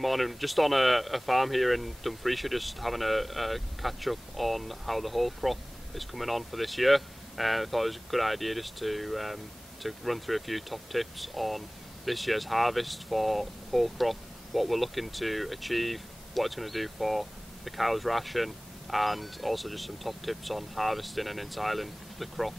Morning. Just on a, a, farm here in Dumfriesshire, just having a, a, catch up on how the whole crop is coming on for this year. Uh, I thought it was a good idea just to um, to run through a few top tips on this year's harvest for whole crop, what we're looking to achieve, what it's going to do for the cow's ration, and also just some top tips on harvesting and ensiling the crop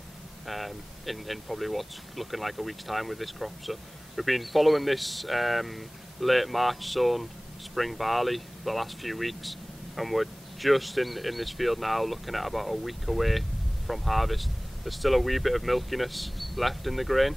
um, in, in probably what's looking like a week's time with this crop. So we've been following this um, late March sown spring barley the last few weeks and we're just in, in this field now looking at about a week away from harvest. There's still a wee bit of milkiness left in the grain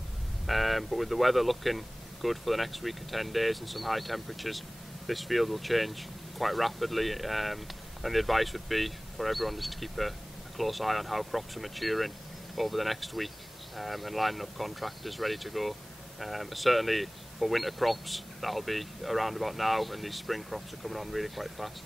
um, but with the weather looking good for the next week or 10 days and some high temperatures this field will change quite rapidly um, and the advice would be for everyone just to keep a, a close eye on how crops are maturing over the next week um, and lining up contractors ready to go. Um, certainly for winter crops that'll be around about now and these spring crops are coming on really quite fast.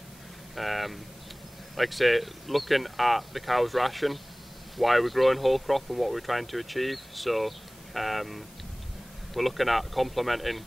Um, like I say, looking at the cow's ration, why we're growing whole crop and what we're trying to achieve. So um, we're looking at complementing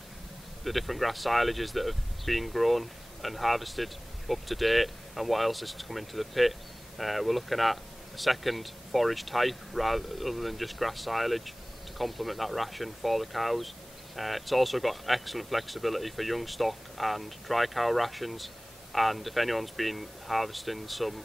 the different grass silages that have been grown and harvested up to date and what else is to the pit. Uh, we're looking at a second forage type rather other than just grass silage to complement that ration for the cows. Uh, it's also got excellent flexibility for young stock and dry cow rations and if anyone's been harvesting some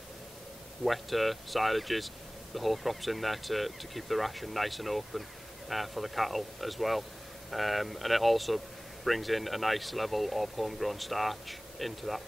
wetter silages the whole crop's in there to, to keep the ration nice and open uh, for the cattle as well um, and it also brings in a nice level of homegrown starch into that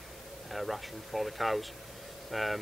uh, ration for the cows. Um,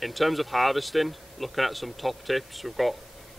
in terms of harvesting, looking at some top tips, we've got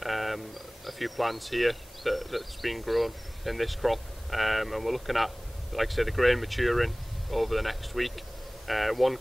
um, a few plants here that, that's been grown in this crop um, and we're looking at, like I say, the grain maturing over the next week. Uh, one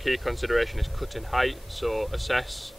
key consideration is cutting height, so assess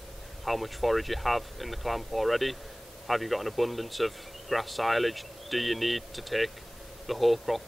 how much forage you have in the clamp already. Have you got an abundance of grass silage? Do you need to take the whole crop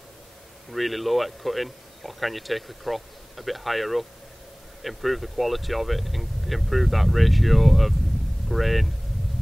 really low at cutting or can you take the crop a bit higher up improve the quality of it, and improve that ratio of grain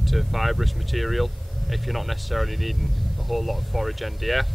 to fibrous material if you're not necessarily needing a whole lot of forage NDF,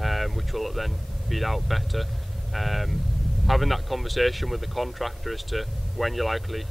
um, which will then feed out better. Um, having that conversation with the contractor as to when you're likely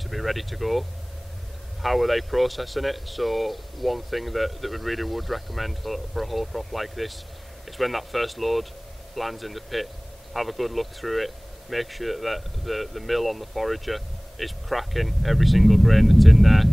to be ready to go, how are they processing it? So one thing that, that we really would recommend for, for a whole crop like this is when that first load lands in the pit, have a good look through it, make sure that the, the mill on the forager is cracking every single grain that's in there.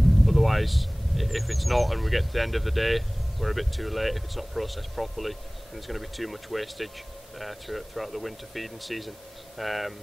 If it's not and we get to the end of the day, we're a bit too late if it's not processed properly and there's going to be too much wastage uh, throughout the winter feeding season. Um,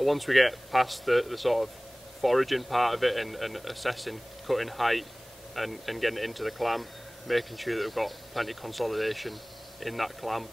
once we get past the, the sort of foraging part of it and, and assessing cutting height and, and getting it into the clamp, making sure that we've got plenty of consolidation in that clamp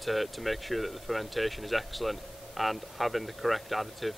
to, to make sure that the fermentation is excellent and having the correct additive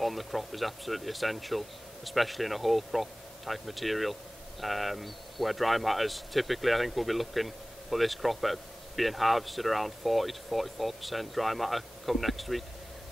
on the crop is absolutely essential, especially in a whole crop type material. Um, where dry matters, typically I think we'll be looking for this crop at being harvested around 40 to 44% dry matter come next week.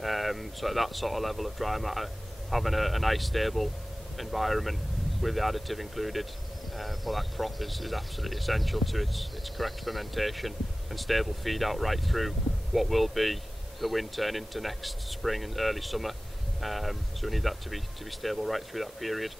Um, so at that sort of level of dry matter, having a, a nice stable environment with the additive included uh, for that crop is, is absolutely essential to its, its correct fermentation and stable feed out right through what will be the winter and into next spring and early summer. Um, so we need that to be to be stable right through that period,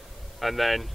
and then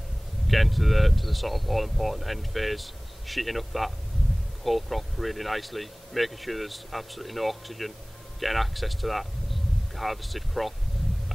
getting to the to the sort of all important end phase, sheeting up that whole crop really nicely, making sure there's absolutely no oxygen, getting access to that harvested crop,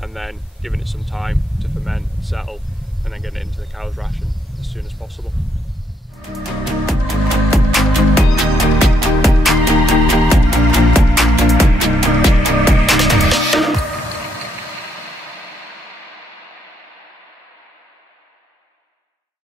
and then giving it some time to ferment, settle, and then getting it into the cow's ration as soon as possible.